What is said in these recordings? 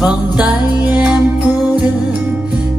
vòng tay em cô đơn,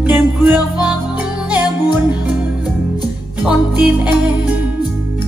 đêm khuya vắng em buồn hơn con tim em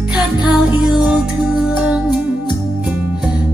khát khao yêu thương.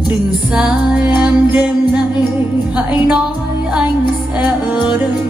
Đừng xa em đêm nay, hãy nói anh sẽ ở đây.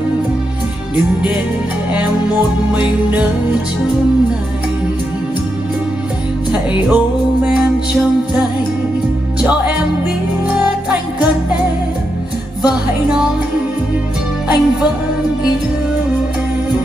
Đừng để em một mình nơi chốn này. Hãy ôm anh vẫn yêu em.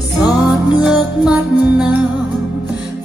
Giọt nước mắt nào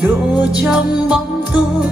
đổ trong bóng tôi.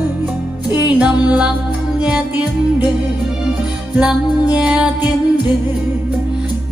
Khi nằm lắng nghe tiếng đêm, lắng nghe tiếng đêm,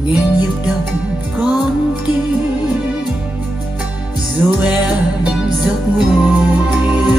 nghe nhịp đập con tim. Dù em giấc ngủ yên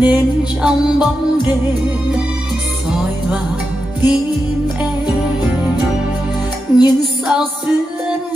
nên trong bóng đêm, soi vào tim em. Nhưng sao xuyên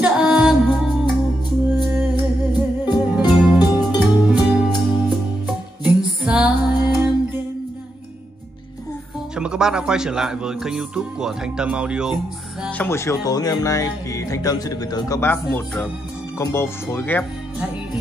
đã ngủ quên. Đừng xa em đêm nay Chào mừng các bác đã quay trở lại với kênh youtube của Thanh Tâm Audio. Trong buổi chiều tối ngày hôm nay thì Thanh Tâm sẽ được gửi tới các bác một ờ, combo phối ghép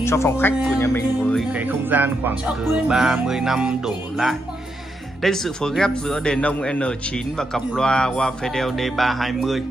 cho phòng khách của nhà mình với cái không gian khoảng từ 30 năm đổ lại. Đây là sự phối ghép giữa đèn nông N9 và cặp loa Wafedel D320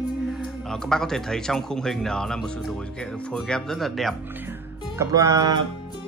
đó, các bác có thể thấy trong khung hình đó là một sự đổi phối ghép rất là đẹp. Cặp loa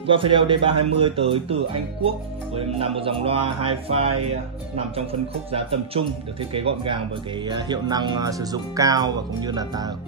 Wafedel D320 tới từ Anh Quốc với là một dòng loa hi-fi nằm trong phân khúc giá tầm trung được thiết kế gọn gàng với cái hiệu năng sử dụng cao và cũng như là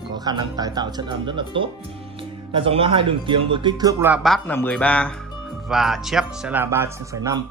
có khả năng tái tạo chất âm rất là tốt là dòng loa hai đường tiếng với kích thước loa bass là 13 và chép sẽ là 3,5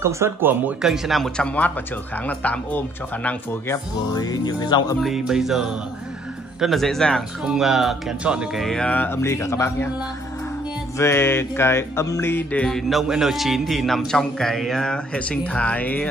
công suất của mỗi kênh sẽ là 100W và trở kháng là 8 ohm cho khả năng phối ghép với những cái dòng âm ly bây giờ. Rất là dễ dàng không uh, kén chọn được cái uh, âm ly cả các bác nhé. Về cái âm ly để nông N9 thì nằm trong cái uh, hệ sinh thái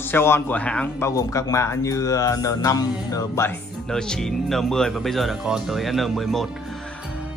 Xeon của hãng bao gồm các mã như N5, N7, N9, N10 và bây giờ đã có tới N11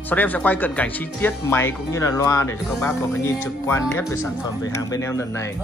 sau đây em sẽ quay cận cảnh chi tiết máy cũng như là loa để cho các bác có cái nhìn trực quan nhất về sản phẩm về hàng bên em lần này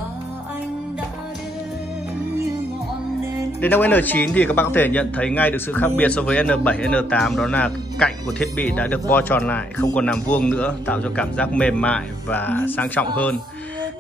Đến đâu N9 thì các bạn có thể nhận thấy ngay được sự khác biệt so với N7, N8 đó là cạnh của thiết bị đã được bo tròn lại, không còn nằm vuông nữa, tạo cho cảm giác mềm mại và sang trọng hơn.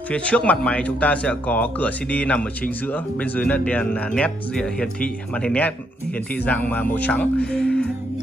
Phía trước mặt máy chúng ta sẽ có cửa CD nằm ở chính giữa, bên dưới là đèn à, nét hiển thị, màn hình nét hiển thị dạng à, màu trắng.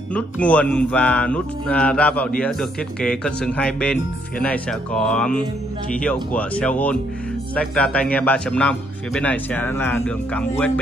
Nút nguồn và nút à, ra vào đĩa được thiết kế cân xứng hai bên. Phía này sẽ có ký hiệu của Seoul, jack ra tai nghe 3.5. Phía bên này sẽ là đường cắm USB.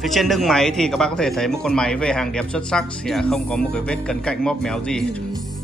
Phía trên lưng máy thì các bạn có thể thấy một con máy về hàng đẹp xuất sắc sẽ không có một cái vết cấn cạnh móp méo gì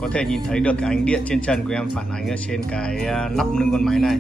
có thể nhìn thấy được cái ánh điện trên trần của em phản ánh ở trên cái à, nắp lưng con máy này.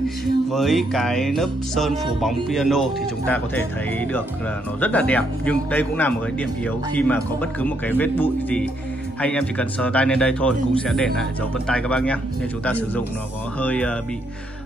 Với cái lớp sơn phủ bóng piano thì chúng ta có thể thấy được là nó rất là đẹp. Nhưng đây cũng là một cái điểm yếu khi mà có bất cứ một cái vết bụi gì. Hay em chỉ cần sờ tay lên đây thôi cũng sẽ để lại dấu vân tay các bác nhé. Nên chúng ta sử dụng nó có hơi à, bị,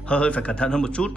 hơi hơi phải cẩn thận hơn một chút.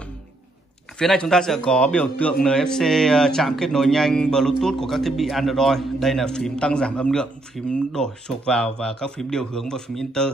Phía này chúng ta sẽ có biểu tượng NFC ờ, chạm kết nối nhanh Bluetooth của các thiết bị Android. Đây là phím tăng giảm âm lượng, phím đổi sụp vào và các phím điều hướng và phím Enter.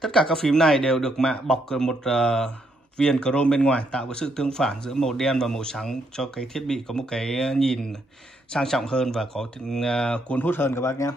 Tất cả các phím này đều được mạ bọc một uh, viền chrome bên ngoài tạo với sự tương phản giữa màu đen và màu trắng cho cái thiết bị có một cái nhìn sang trọng hơn và có uh, cuốn hút hơn các bác nhé.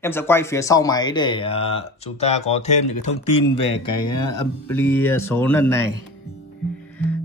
Em sẽ quay phía sau máy để uh, chúng ta có thêm những cái thông tin về cái ampli số lần này.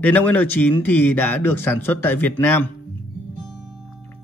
Đến nông N9 thì đã được sản xuất tại Việt Nam.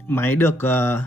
Máy được uh,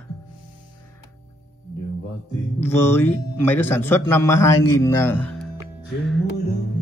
với máy được sản xuất năm 2000 uh, ờ,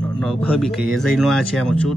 nó, nó hơi bị cái dây loa che một chút.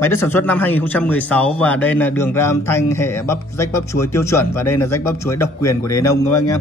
Máy được sản xuất năm 2016 và đây là đường ra âm thanh hệ bắp rách bắp chuối tiêu chuẩn và đây là rách bắp chuối độc quyền của đền ông các bác nhé.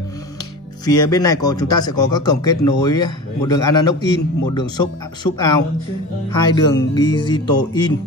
Phía bên này có chúng ta sẽ có các cổng kết nối một đường analog in, một đường sub sub out, hai đường digital in,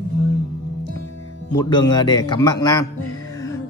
một đường à, để cắm mạng LAN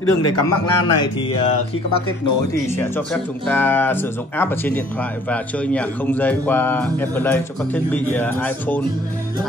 cái đường để cắm mạng LAN này thì ờ, khi các bác kết nối thì sẽ cho phép chúng ta sử dụng app ở trên điện thoại và chơi nhạc không dây qua AirPlay cho các thiết bị ờ, iPhone,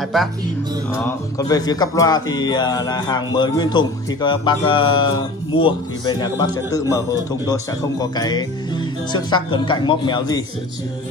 iPad. Đó. Còn về phía cặp loa thì ờ, là hàng mới nguyên thùng. Khi các bác uh, mua thì về nhà các bác sẽ tự mở hộp thùng thôi, sẽ không có cái xước sắc cấn cạnh móp méo gì.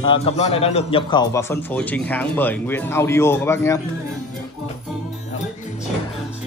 À, cặp loa này đang được nhập khẩu và phân phối chính hãng bởi Nguyễn Audio các bác nhé.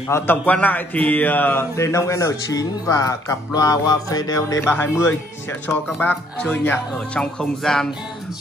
À, tổng quan lại thì ờ, uh, đèn nông N9 và cặp loa Wafedel D320 sẽ cho các bác chơi nhạc ở trong không gian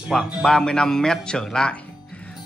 khoảng 35 mét trở lại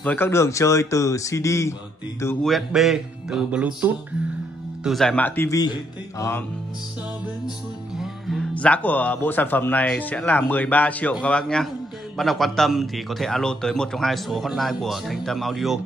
với các đường chơi từ CD, từ USB, từ Bluetooth, từ giải mã TV. Đó. Ờ. Giá của bộ sản phẩm này sẽ là 13 triệu các bác nhé. Bạn nào quan tâm thì có thể alo tới một trong hai số hotline của Thành Tâm Audio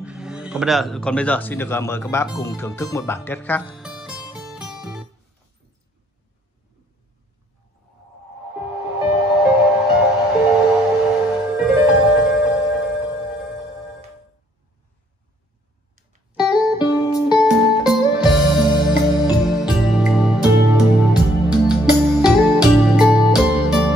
còn bây giờ, còn bây giờ xin được à, mời các bác cùng thưởng thức một bản test khác.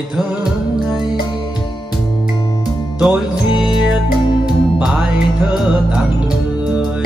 Tuổi thơ ngây. Tôi viết bài thơ tặng người.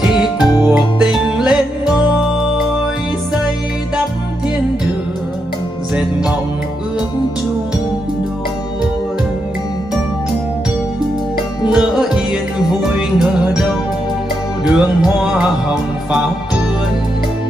Khi cuộc tình lên ngôi xây đắp thiên đường, dệt mộng ước chung đôi. Ngỡ yên vui ngờ đâu, đường hoa hồng pháo cưới.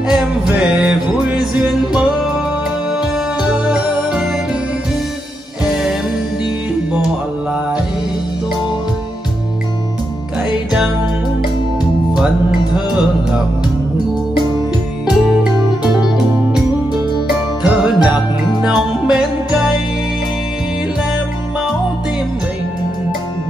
Em về vui duyên mơ thơ ngậm ngùi. Thơ nặng nồng mến cay lem máu tim mình,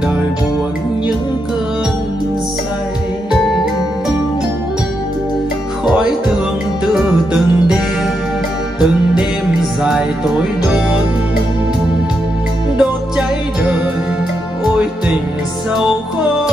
đời buồn những cơn say. Khói tương tư từng đêm từng đêm dài tối đốt đốt cháy đời, ôi tình sâu khói.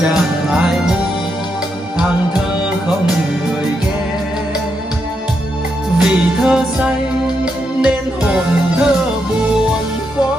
Chẳng ai buồn hàng thơ không người ghé vì thơ say nên hồn thơ buồn quá.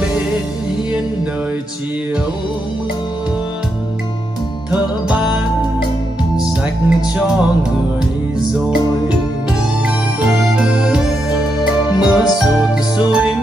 Bên hiên đời chiều mưa, thơ bán sạch cho người rồi. Mưa sụt xuôi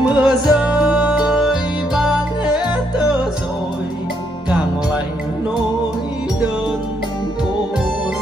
nỗi đơn côi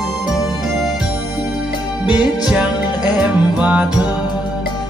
biết chăng em và thơ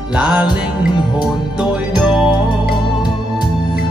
là linh hồn tôi đó.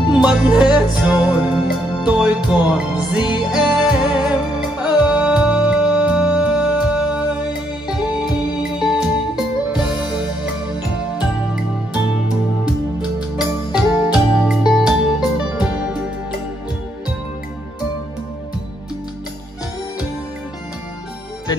Mất hết rồi, tôi còn gì em?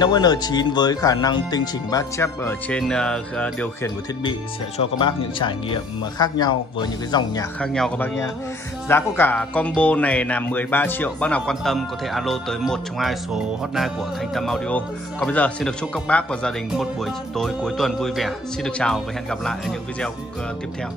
Đèn ông N9 với khả năng tinh chỉnh bát chép ở trên uh, điều khiển của thiết bị sẽ cho các bác những trải nghiệm ờ, khác nhau với những cái dòng nhạc khác nhau các bác nhé. Giá của cả combo này là 13 triệu. Bác nào quan tâm có thể alo tới một trong hai số hotline của Thanh Tâm Audio. Còn bây giờ xin được chúc các bác và gia đình một buổi tối cuối tuần vui vẻ. Xin được chào và hẹn gặp lại ở những video tiếp theo.